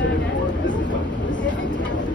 呃人工呼吸和谐正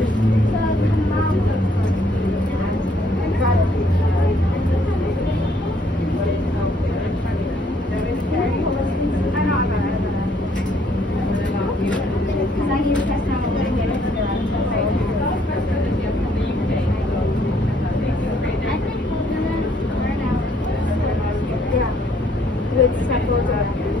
good second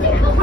Thank.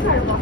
I got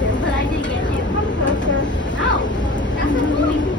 you, but I did get you. Come closer. Ow! That's a movie.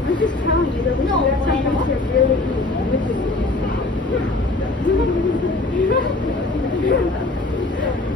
No, animal.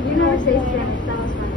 you never say strength. That was funny.